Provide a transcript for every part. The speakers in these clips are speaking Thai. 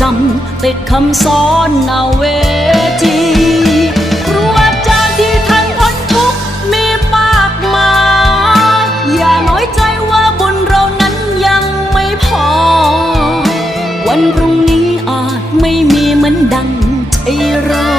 จำติดคำสอนเอาเวทีครูอาจารย์ที่ท่านพ้นทุกข์มีมากมายอย่าน้อยใจว่าบุญเรานั้นยังไม่พอ วันพรุ่งนี้อาจไม่มีเหมือนดังที่รอ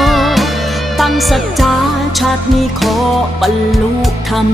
ตั้งสัจจาชาตินี้ขอบรรลุธรรม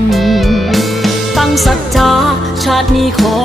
ตั้งสัจจาชาตินี้ขอ